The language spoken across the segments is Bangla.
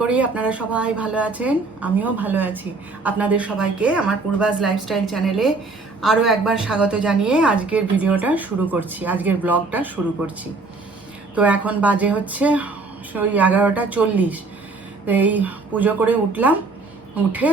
করি আপনারা সবাই ভালো আছেন, আমিও ভালো আছি। আপনাদের সবাইকে আমার পূর্বাজ লাইফস্টাইল চ্যানেলে আরও একবার স্বাগত জানিয়ে আজকের ভিডিওটা শুরু করছি, আজকের ব্লগটা শুরু করছি। তো এখন বাজে হচ্ছে ওই এগারোটা চল্লিশ। এই পুজো করে উঠলাম, উঠে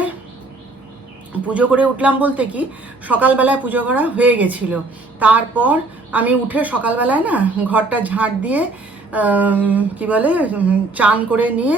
পুজো করে উঠলাম বলতে কি, সকালবেলায় পুজো করা হয়ে গেছিল। তারপর আমি উঠে সকালবেলায় না ঘরটা ঝাঁট দিয়ে কি বলে চান করে নিয়ে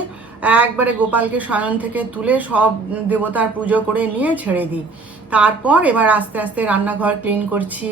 একবারে গোপালকে শয়ন থেকে তুলে সব দেবতার পুজো করে নিয়ে ছেড়ে দিই। তারপর এবার আস্তে আস্তে রান্নাঘর ক্লিন করছি।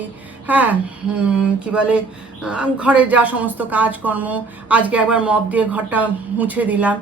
হ্যাঁ কি বলে ঘরে যা সমস্ত কাজকর্ম, আজকে একবার মপ দিয়ে ঘরটা মুছে দিলাম।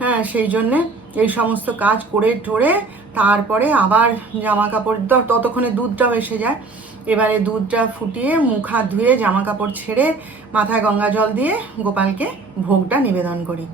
হ্যাঁ সেই জন্যে এই সমস্ত কাজ করে টোরে তারপরে আবার জামা কাপড় ততক্ষণে দুধটাও এসে যায়। এবারে দুধটা ফুটিয়ে মুখ হাত ধুয়ে জামা কাপড় ছেড়ে মাথায় গঙ্গা জল দিয়ে গোপালকে ভোগটা নিবেদন করি।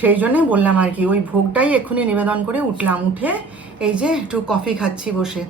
সেই জন্যে বললাম আর কি, ওই ভোগটাই এক্ষুনি নিবেদন করে উঠলাম, উঠে এই যে একটু কফি খাচ্ছি বসে।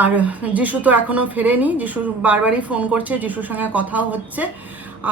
আর যিশু তো এখনও ফেরেনি, যিশু বারবারই ফোন করছে, যিশুর সঙ্গে কথাও হচ্ছে,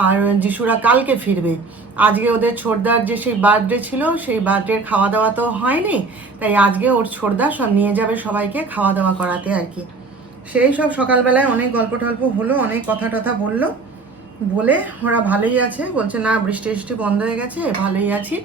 আর যিশুরা কালকে ফিরবে। আজকে ওদের ছোটদার যে সেই বার্থডে ছিল, সেই বার্থডের খাওয়া দাওয়া তো হয়নি, তাই আজকে ওর ছোটদা সব নিয়ে যাবে সবাইকে খাওয়া দাওয়া করাতে আর কি। সেই সব সকালবেলায় অনেক গল্প টল্প হলো, অনেক কথা টথা বলল। বলে ওরা ভালোই আছে, বলছে, না, বৃষ্টি বৃষ্টি বন্ধ হয়ে গেছে, ভালোই আছি।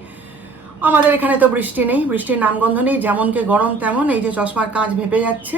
আমাদের এখানে তো বৃষ্টি নেই, বৃষ্টির নামগন্ধ নেই যেমনকে গরম তেমন, এই যে চশমার কাঁচ ভেপে যাচ্ছে,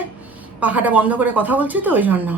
পাখাটা বন্ধ করে কথা বলছি তো, ওই জন্য।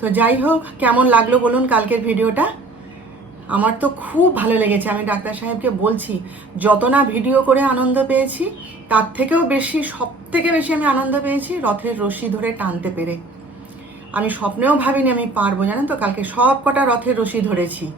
তো যাই হোক, কেমন লাগল বলুন কালকের ভিডিওটা? আমার তো খুব ভালো লেগেছে, আমি ডাক্তার সাহেবকে বলছি, যত না ভিডিও করে আনন্দ পেয়েছি, তার থেকেও বেশি সব থেকে বেশি আমি আনন্দ পেয়েছি রথের রশি ধরে টানতে পেরে। আমি স্বপ্নেও ভাবিনি আমি পারব, জানেন তো? কালকে সব কটা রথের রশি ধরেছি।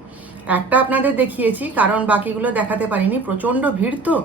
একটা আপনাদের দেখিয়েছি, কারণ বাকিগুলো দেখাতে পারিনি, প্রচণ্ড ভিড় তো।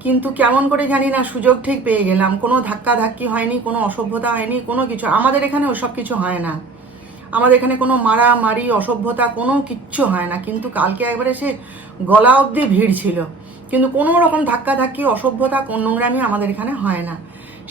কিন্তু কেমন করে জানি না, সুযোগ ঠিক পেয়ে গেলাম। কোনো ধাক্কা ধাক্কি হয়নি, কোনো অসভ্যতা হয়নি, কোনো কিছু, আমাদের এখানে ওসব কিছু হয় না। আমাদের এখানে কোনো মারামারি, অসভ্যতা কোনো কিচ্ছু হয় না। কিন্তু কালকে একবারে সে গলা অবধি ভিড় ছিল। কিন্তু কোনো রকম ধাক্কা ধাক্কি অসভ্যতা কোন নোংরামি আমাদের এখানে হয় না।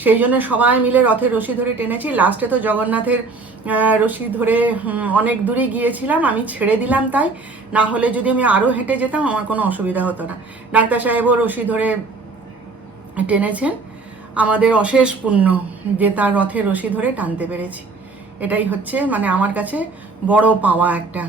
সেই জন্য সবাই মিলে রথের রশি ধরে টেনেছি। লাস্টে তো জগন্নাথের রশি ধরে অনেক দূরে গিয়েছিলাম। আমি ছেড়ে দিলাম তাই। না হলে যদি আমি আরও হেঁটে যেতাম, আমার কোনো অসুবিধা হতো না। ডাক্তার সাহেবও রশি ধরে টেনেছেন। আমাদের অশেষ পুণ্য যে তার রথের রশি ধরে টানতে পেরেছি। এটাই হচ্ছে মানে আমার কাছে বড় পাওয়া একটা।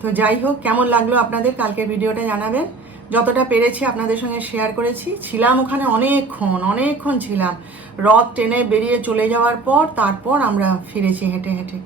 তো যাই হোক, কেমন লাগল আপনাদের? কালকে ভিডিওটা জানাবেন। যতটা পেরেছি আপনাদের সঙ্গে শেয়ার করেছি। ছিলাম ওখানে অনেকক্ষণ অনেকক্ষণ ছিলাম। রথ টেনে বেরিয়ে চলে যাওয়ার পর, তারপর আমরা ফিরেছি হেঁটে হেঁটে।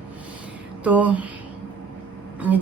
তো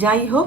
যাই হোক,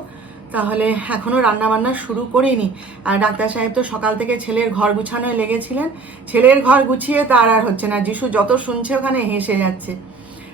তাহলে এখনও রান্নাবান্না শুরু করিনি। আর ডাক্তার সাহেব তো সকাল থেকে ছেলের ঘর গুছানোয় লেগেছিলেন। ছেলের ঘর গুছিয়ে তার আর হচ্ছে না। যিশু যত শুনছে ওখানে হেসে যাচ্ছে।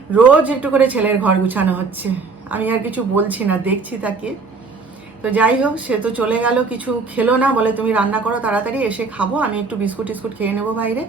রোজ একটু করে ছেলের ঘর গুছানো হচ্ছে। আমি আর কিছু বলছি না, দেখছি তাকে। তো যাই হোক, সে তো চলে গেল, কিছু খেলো না বলে তুমি রান্না করো তাড়াতাড়ি, এসে খাব, আমি একটু বিস্কুট টিস্কুট খেয়ে নেব বাইরে।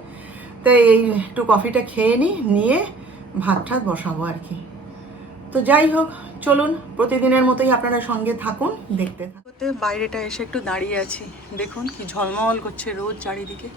তাই এই একটু কফিটা খেয়ে নিই নিয়ে ভাত ঠাত বসাবো আর কি। তো যাই হোক, চলুন, প্রতিদিনের মতোই আপনারা সঙ্গে থাকুন, দেখতে থাকতে বাইরেটা এসে একটু দাঁড়িয়ে আছি, দেখুন কি ঝলমল করছে রোদ চারিদিকে।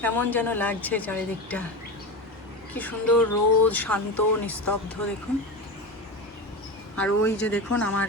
কেমন যেন লাগছে চারিদিকটা। কি সুন্দর রোদ, শান্ত, নিস্তব্ধ, দেখুন। আর ওই যে দেখুন, আমার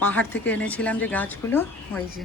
পাহাড় থেকে এনেছিলাম যে গাছগুলো, ওই যে,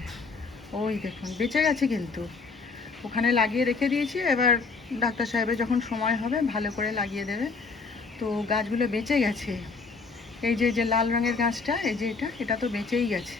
ওই দেখুন, বেঁচে গেছে কিন্তু। ওখানে লাগিয়ে রেখে দিয়েছি, এবার ডাক্তার সাহেবের যখন সময় হবে, ভালো করে লাগিয়ে দেবে। তো গাছগুলো বেঁচে গেছে। এই যে যে লাল রঙের গাছটা, এই যে এটা এটা তো বেঁচেই গেছে।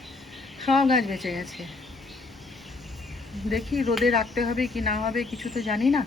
সব গাছ বেঁচে গেছে। দেখি রোদে রাখতে হবে কি না হবে, কিছু তো জানি না।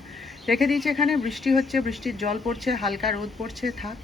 রেখে দিয়েছি এখানে, বৃষ্টি হচ্ছে, বৃষ্টির জল পড়ছে, হালকা রোদ পড়ছে, থাক।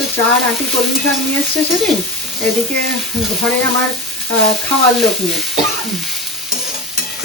এই চার আটি কলমি শাক নিয়ে এসছে সেদিন। এদিকে ঘরে আমার খাওয়ার লোক নেই।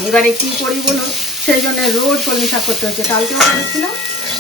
এবারে কি করি বলুন? সেই জন্য রোজ কলমি শাক করতে হচ্ছে। কালকেও করেছিলাম,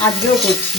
আজকেও করছি।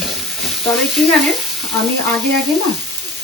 তবে কি জানেন, আমি আগে আগে না,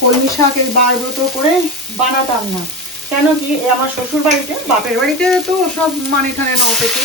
কলমি শাক এই বারব্রত করে বানাতাম না। কেন কি আমার শ্বশুর বাড়িতে, বাপের বাড়িতে তো সব মানে ঠানে ন থেকে,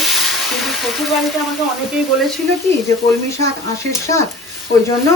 কিন্তু শ্বশুর বাড়িতে আমাকে অনেকেই বলেছিল কি যে কলমি শাক, আঁশের শাক, ওই জন্য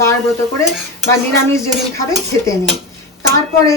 বার ব্রত করে বা নিরামিষ যেদিন খাবে খেতে নেই। তারপরে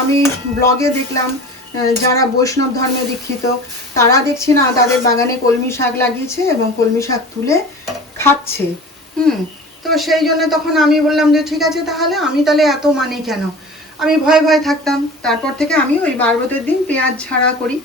আমি ব্লগে দেখলাম যারা বৈষ্ণব ধর্মে দীক্ষিত, তারা দেখছি না তাদের বাগানে কলমি শাক লাগিয়েছে এবং কলমি শাক তুলে খাচ্ছে। হুম, তো সেই জন্য তখন আমি বললাম যে ঠিক আছে তাহলে, আমি তাহলে এত মানি কেন? আমি ভয়ে ভয়ে থাকতাম। তারপর থেকে আমি ওই বারবতের দিন পেঁয়াজ ছাড়া করি।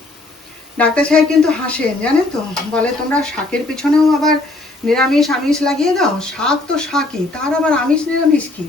ডাক্তার সাহেব কিন্তু হাসেন জানে তো? বলে, তোমরা শাকের পিছনেও আবার নিরামিষ আমিষ লাগিয়ে দাও? শাক তো শাকই, তার আবার আমিষ নিরামিষ কি?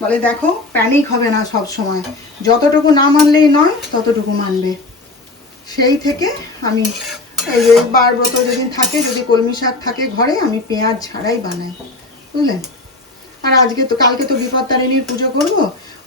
বলে, দেখো প্যানিক হবে না সব সময়। যতটুকু না মানলেই নয়, ততটুকু মানবে। সেই থেকে আমি এই যে বারব্রত যেদিন থাকে, যদি কলমি শাক থাকে ঘরে, আমি পেঁয়াজ ছাড়াই বানাই। বুঝলেন? আর আজকে তো, কালকে তো বিপত্তারিণীর পুজো করব।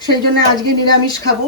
সেই জন্য আজকে নিরামিষ খাব।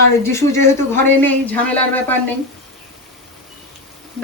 আর যিশু যেহেতু ঘরে নেই, ঝামেলার ব্যাপার নেই।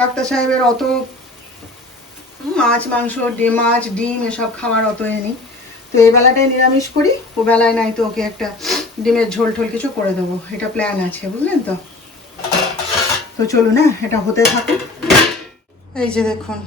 ডাক্তার সাহেবের অত মাছ, মাংস মাছ, ডিম, এসব খাওয়ার অত এ নেই। তো এই বেলাটায় নিরামিষ করি, ও বেলায় নাই তো ওকে একটা ডিমের ঝোল ঠোল কিছু করে দেবো। এটা প্ল্যান আছে, বুঝলেন তো? তো চলুন না এটা হতে থাকুক। এই যে দেখুন,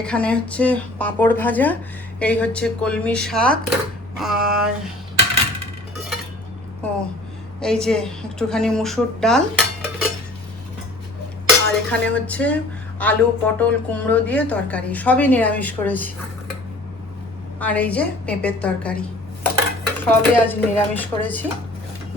এখানে হচ্ছে পাঁপড় ভাজা, এই হচ্ছে কলমি শাক, আর ও, এই যে একটুখানি মুসুর ডাল। আর এখানে হচ্ছে আলু, পটল, কুমড়ো দিয়ে তরকারি, সবই নিরামিষ করেছি। আর এই যে পেঁপের তরকারি, সবই আজ নিরামিষ করেছি।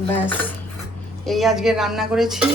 ব্যাস, এই আজকে রান্না করেছি।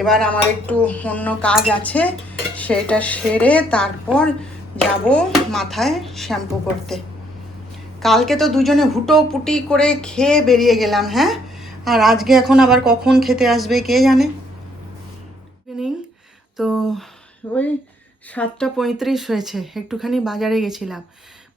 এবার আমার একটু অন্য কাজ আছে, সেটা সেরে তারপর যাব মাথায় শ্যাম্পু করতে। কালকে তো দুজনে হুটো পুটি করে খেয়ে বেরিয়ে গেলাম হ্যাঁ? আর আজকে এখন আবার কখন খেতে আসবে কে জানে? ইভিনিং তো ওই সাতটা পঁয়ত্রিশ হয়েছে, একটুখানি বাজারে গেছিলাম।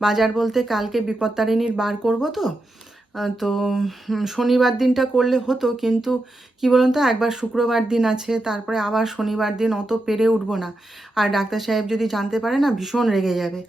বাজার বলতে কালকে বিপত্তারিণীর বার করব তো তো শনিবার দিনটা করলে হতো, কিন্তু কি বলুন তো, একবার শুক্রবার দিন আছে, তারপরে আবার শনিবার দিন অত পেরে উঠবো না। আর ডাক্তার সাহেব যদি জানতে পারে না, ভীষণ রেগে যাবে।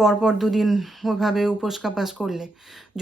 পরপর দুদিন ওইভাবে উপোস কাপাস করলে।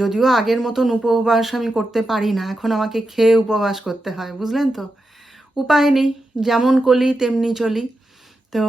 যদিও আগের মতন উপবাস আমি করতে পারি না, এখন আমাকে খেয়ে উপবাস করতে হয়, বুঝলেন তো? উপায় নেই, যেমন করি তেমনি চলি। তো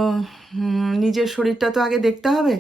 নিজের শরীরটা তো আগে দেখতে হবে,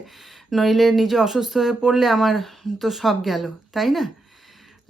নইলে নিজে অসুস্থ হয়ে পড়লে আমার তো সব গেল, তাই না?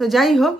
তো যাই হোক,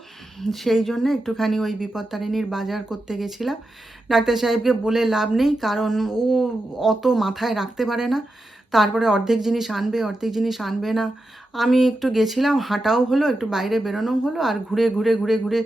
সেই জন্য একটুখানি ওই বিপত্তারিণীর বাজার করতে গেছিলাম। ডাক্তার সাহেবকে বলে লাভ নেই, কারণ ও অত মাথায় রাখতে পারে না। তারপরে অর্ধেক জিনিস আনবে, অর্ধেক জিনিস আনবে না। আমি একটু গেছিলাম, হাঁটাও হলো, একটু বাইরে বেরোনো হলো, আর ঘুরে ঘুরে ঘুরে ঘুরে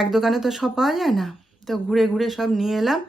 এক দোকানে তো সব পাওয়া যায় না। তো ঘুরে ঘুরে সব নিয়ে এলাম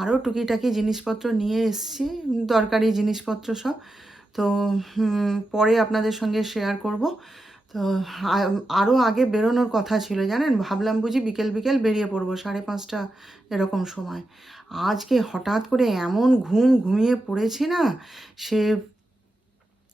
আরও টুকিটাকি জিনিসপত্র নিয়ে এসছি, দরকারি জিনিসপত্র সব। তো পরে আপনাদের সঙ্গে শেয়ার করব। তো আরও আগে বেরোনোর কথা ছিল, জানেন? ভাবলাম বুঝি বিকেল বিকেল বেরিয়ে পড়ব, সাড়ে পাঁচটা এরকম সময়। আজকে হঠাৎ করে এমন ঘুম ঘুমিয়ে পড়েছি না, সে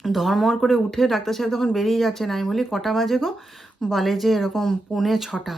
ধর্মর করে উঠে ডাক্তার সাহেব তখন বেরিয়ে যাচ্ছে না আমি বলি, কটা বাজে গো? বলে যে, এরকম পৌনে ছটা।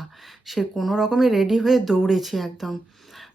সে কোনো রকমে রেডি হয়ে দৌড়েছি একদম।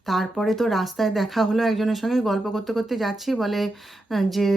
তারপরে তো রাস্তায় দেখা হলো একজনের সঙ্গে, গল্প করতে করতে যাচ্ছি, বলে যে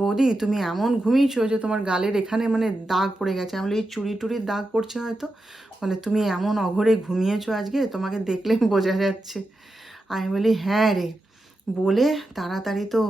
বৌদি, তুমি এমন ঘুমিয়েছো যে তোমার গালের এখানে মানে দাগ পড়ে গেছে। আমি এই চুরি টুরির দাগ পড়ছে হয়তো? বলে, তুমি এমন অঘরে ঘুমিয়েছো আজকে, তোমাকে দেখলে বোঝা যাচ্ছে। আমি বলি হ্যাঁ রে। বলে তাড়াতাড়ি তো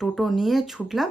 টোটো নিয়ে ছুটলাম।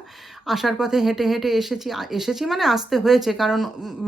আসার পথে হেঁটে হেঁটে এসেছি এসেছি মানে আসতে হয়েছে, কারণ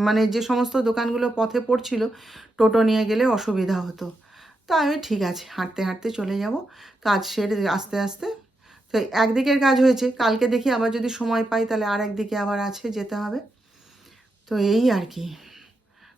মানে যে সমস্ত দোকানগুলো পথে পড়ছিল, টোটো নিয়ে গেলে অসুবিধা হতো। তো আমি ঠিক আছে, হাঁটতে হাঁটতে চলে যাব। কাজ সেরে আস্তে আস্তে। তো একদিকের কাজ হয়েছে, কালকে দেখি আবার যদি সময় পাই তাহলে আর একদিকে আবার আছে, যেতে হবে। তো এই আর কি।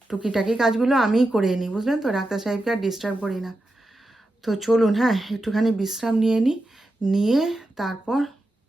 টুকিটাকি কাজগুলো আমিই করে নিই, বুঝলেন তো? ডাক্তার সাহেবকে আর ডিস্টার্ব করি না। তো চলুন হ্যাঁ একটুখানি বিশ্রাম নিয়ে নিই, নিয়ে তারপর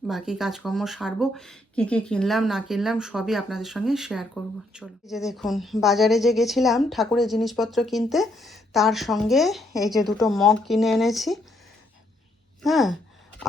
বাকি কাজকর্ম সারবো, কি কি কিনলাম, না কিনলাম, সবই আপনাদের সঙ্গে শেয়ার করব। চলো। যে দেখুন, বাজারে যে গেছিলাম ঠাকুরের জিনিসপত্র কিনতে, তার সঙ্গে এই যে দুটো মগ কিনে এনেছি হ্যাঁ?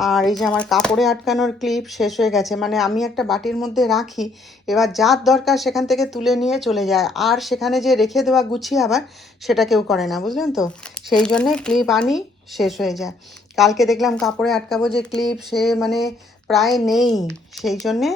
আর এই যে আমার কাপড়ে আটকানোর ক্লিপ শেষ হয়ে গেছে। মানে আমি একটা বাটির মধ্যে রাখি, এবার যার দরকার সেখান থেকে তুলে নিয়ে চলে যায়। আর সেখানে যে রেখে দেওয়া গুছিয়ে আবার সেটা কেউ করে না, বুঝলেন তো? সেই জন্যে ক্লিপ আনি, শেষ হয়ে যায়। কালকে দেখলাম কাপড়ে আটকাবো যে ক্লিপ সে মানে প্রায় নেই। সেই জন্যে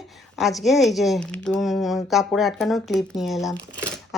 আজকে এই যে কাপড়ে আটকানোর ক্লিপ নিয়ে এলাম।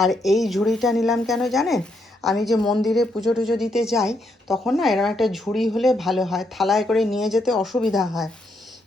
আর এই ঝুড়িটা নিলাম কেন জানেন? আমি যে মন্দিরে পুজো টুজো দিতে যাই, তখন না এরকম একটা ঝুড়ি হলে ভালো হয়, থালায় করে নিয়ে যেতে অসুবিধা হয়।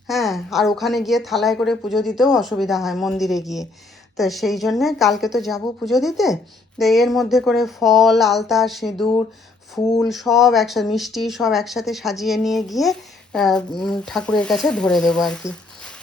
হ্যাঁ আর ওখানে গিয়ে থালায় করে পুজো দিতেও অসুবিধা হয় মন্দিরে গিয়ে। তো সেই জন্যে কালকে তো যাব পুজো দিতে। তো এর মধ্যে করে ফল, আলতা, সিঁদুর, ফুল সব একসাথে, মিষ্টি সব একসাথে সাজিয়ে নিয়ে গিয়ে ঠাকুরের কাছে ধরে দেবো আর কি।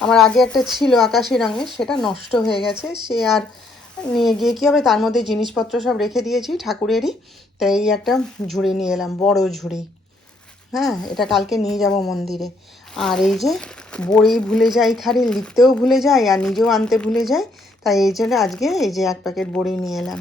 আমার আগে একটা ছিল আকাশি রঙের, সেটা নষ্ট হয়ে গেছে। সে আর নিয়ে গিয়ে কী হবে, তার মধ্যে জিনিসপত্র সব রেখে দিয়েছি ঠাকুরেরই। তাই এই একটা ঝুড়ি নিয়ে এলাম, বড় ঝুড়ি। হ্যাঁ এটা কালকে নিয়ে যাব মন্দিরে। আর এই যে বড়ি ভুলে যাই খালি লিখতেও ভুলে যাই আর নিজেও আনতে ভুলে যাই তাই এই জন্য আজকে এই যে এক প্যাকেট বড়ি নিয়ে এলাম।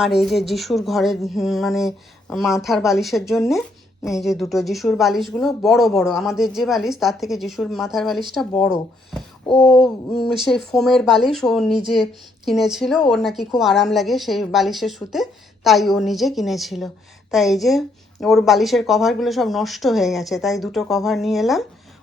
আর এই যে যিশুর ঘরের মানে মাথার বালিশের জন্যে এই যে দুটো যিশুর বালিশগুলো বড় বড়, আমাদের যে বালিশ তার থেকে যিশুর মাথার বালিশটা বড়। ও সেই ফোমের বালিশ ও নিজে কিনেছিল, ওর নাকি খুব আরাম লাগে সেই বালিশে শুতে তাই ও নিজে কিনেছিল। তাই এই যে ওর বালিশের কভারগুলো সব নষ্ট হয়ে গেছে, তাই দুটো কভার নিয়ে এলাম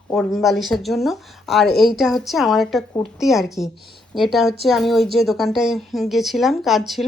ওর বালিশের জন্য। আর এইটা হচ্ছে আমার একটা কুর্তি আর কি। এটা হচ্ছে আমি ওই যে দোকানটায় গেছিলাম, কাজ ছিল,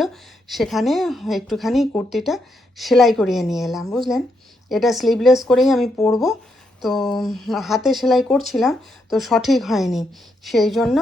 সেখানে একটুখানি কুর্তিটা সেলাই করিয়ে নিয়ে এলাম, বুঝলেন? এটা স্লিভলেস করেই আমি পরব। তো হাতে সেলাই করছিলাম, তো সঠিক হয়নি। সেই জন্য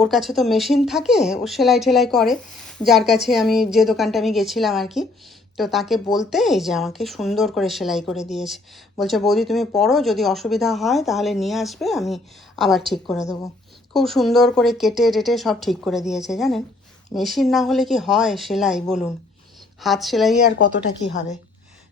ওর কাছে তো মেশিন থাকে, ও সেলাই টেলাই করে। যার কাছে আমি, যে দোকানটা আমি গেছিলাম আর কি, তো তাকে বলতে এই যে আমাকে সুন্দর করে সেলাই করে দিয়েছে। বলছে, বৌদি, তুমি পড়ো যদি অসুবিধা হয় তাহলে নিয়ে আসবে, আমি আবার ঠিক করে দেবো। খুব সুন্দর করে কেটে টেটে সব ঠিক করে দিয়েছে, জানেন? মেশিন না হলে কি হয় সেলাই, বলুন। হাত সেলাই আর কতটা কি হবে?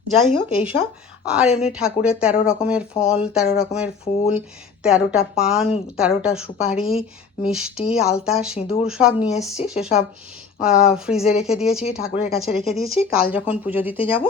যাই হোক এইসব আর এমনি ঠাকুরের তেরো রকমের ফল, তেরো রকমের ফুল, তেরোটা পান, তেরোটা সুপারি, মিষ্টি, আলতা, সিঁদুর সব নিয়ে এসেছি। সেসব ফ্রিজে রেখে দিয়েছি, ঠাকুরের কাছে রেখে দিয়েছি। কাল যখন পুজো দিতে যাব,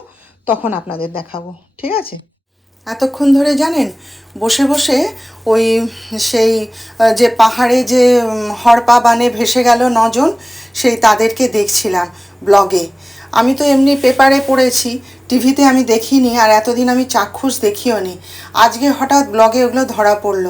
তখন আপনাদের দেখাবো। ঠিক আছে? এতক্ষণ ধরে জানেন, বসে বসে ওই সেই যে পাহাড়ে যে হরপা বানে ভেসে গেল নজন, সেই তাদেরকে দেখছিলাম ব্লগে। আমি তো এমনি পেপারে পড়েছি, টিভিতে আমি দেখিনি আর এতদিন আমি চাক্ষুষ দেখিও নি। আজকে হঠাৎ ব্লগে ওগুলো ধরা পড়ল।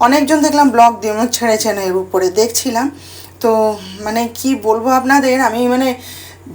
অনেকজন দেখলাম ব্লগ দিয়ে ছেড়েছেন এর উপরে। দেখছিলাম, তো মানে কি বলব আপনাদের, আমি মানে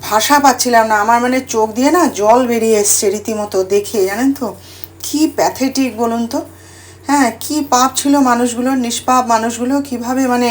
ভাষা পাচ্ছিলাম না। আমার মানে চোখ দিয়ে না জল বেরিয়ে এসছে রীতিমতো দেখে, জানেন তো? কি প্যাথেটিক বলুন তো? হ্যাঁ কি পাপ ছিল মানুষগুলোর, নিষ্পাপ মানুষগুলো কীভাবে মানে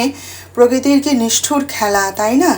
প্রকৃতির কি নিষ্ঠুর খেলা, তাই না?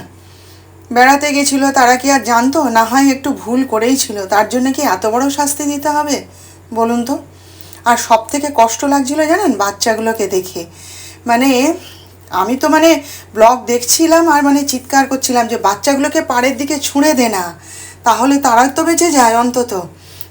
বেড়াতে গেছিল, তারা কি আর জানতো? না হয় একটু ভুল করেই ছিল। তার জন্য কি এত বড় শাস্তি দিতে হবে? বলুন তো। আর সব থেকে কষ্ট লাগছিল জানেন বাচ্চাগুলোকে দেখে। মানে আমি তো মানে ব্লগ দেখছিলাম আর মানে চিৎকার করছিলাম যে বাচ্চাগুলোকে পাড়ের দিকে ছুঁড়ে দে না। তাহলে তারা তো বেঁচে যায় অন্তত।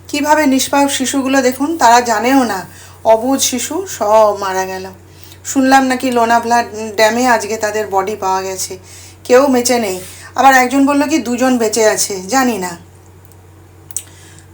কীভাবে নিষ্পাপ শিশুগুলো দেখুন, তারা জানেও না। অবুঝ শিশু, সব মারা গেল। শুনলাম নাকি লোনাভলা ড্যামে আজকে তাদের বডি পাওয়া গেছে। কেউ বেঁচে নেই। আবার একজন বলল কি, দুজন বেঁচে আছে, জানি না।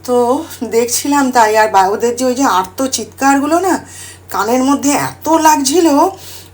তো দেখছিলাম তাই, আর বা- ওদের যে ওই যে আর্ত চিৎকারগুলো না, কানের মধ্যে এত লাগছিল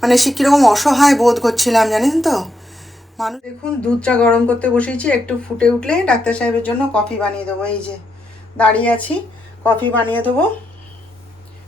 মানে সে কীরকম অসহায় বোধ করছিলাম, জানেন তো? মানুষ, দেখুন, দুধটা গরম করতে বসেছি, একটু ফুটে উঠলে ডাক্তার সাহেবের জন্য কফি বানিয়ে দেবো, এই যে। দাঁড়িয়ে আছি, কফি বানিয়ে দেবো।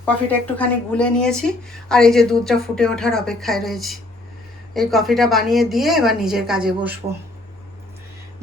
কফিটা একটুখানি গুলে নিয়েছি, আর এই যে দুধটা ফুটে ওঠার অপেক্ষায় রয়েছি। এই কফিটা বানিয়ে দিয়ে এবার নিজের কাজে বসবো।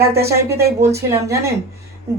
ডাক্তার সাহেবকে তাই বলছিলাম, জানেন?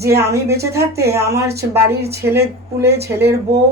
যে আমি বেঁচে থাকতে আমার বাড়ির ছেলে পুলে, ছেলের বউ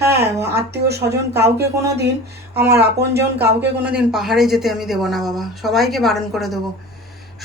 হ্যাঁ আত্মীয় স্বজন কাউকে কোনো দিন আমার আপনজন কাউকে কোনো দিন পাহাড়ে যেতে আমি দেবো না, বাবা। সবাইকে বারণ করে দেবো।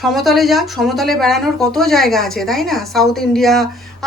সমতলে যা সমতলে বেড়ানোর কত জায়গা আছে, তাই না? সাউথ ইন্ডিয়া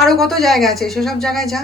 আরও কত জায়গা আছে, সেসব জায়গায় যা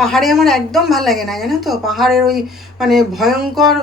পাহাড়ে আমার একদম ভালো লাগে না জানো তো? পাহাড়ের ওই মানে ভয়ঙ্কর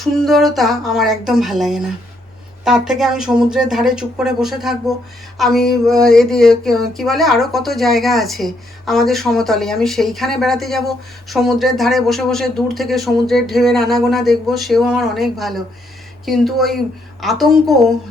সুন্দরতা আমার একদম ভালো লাগে না। তার থেকে আমি সমুদ্রের ধারে চুপ করে বসে থাকব। আমি এদিকে কি বলে আরও কত জায়গা আছে আমাদের সমতলে। আমি সেইখানে বেড়াতে যাব, সমুদ্রের ধারে বসে বসে দূর থেকে সমুদ্রের ঢেউয়ের আনাগোনা দেখব, সেও আমার অনেক ভালো। কিন্তু ওই আতঙ্ক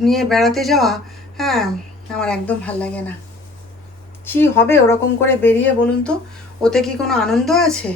নিয়ে বেড়াতে যাওয়া হ্যাঁ আমার একদম ভালো লাগে না। কি হবে ওরকম করে বেরিয়ে বলুন তো? ওতে কি কোনো আনন্দ আছে?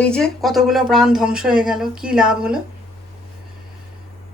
এই যে কতগুলো প্রাণ ধ্বংস হয়ে গেল, কি লাভ হলো?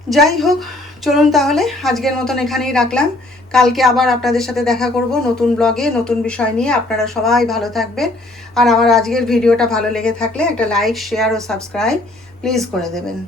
যাই হোক চলুন তাহলে, আজকের মতন এখানেই রাখলাম। কালকে আবার আপনাদের সাথে দেখা করব নতুন ব্লগে, নতুন বিষয় নিয়ে। আপনারা সবাই ভালো থাকবেন। আর আমার আজকের ভিডিওটা ভালো লেগে থাকলে একটা লাইক, শেয়ার ও সাবস্ক্রাইব প্লিজ করে দেবেন।